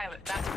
pilot. That's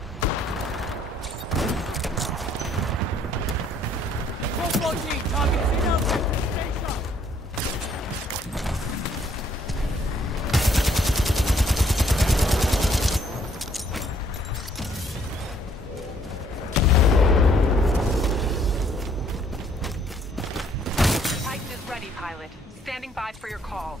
eyes for your call.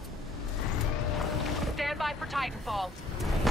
Stand by for Titanfall.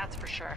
that's for sure.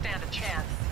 stand a chance.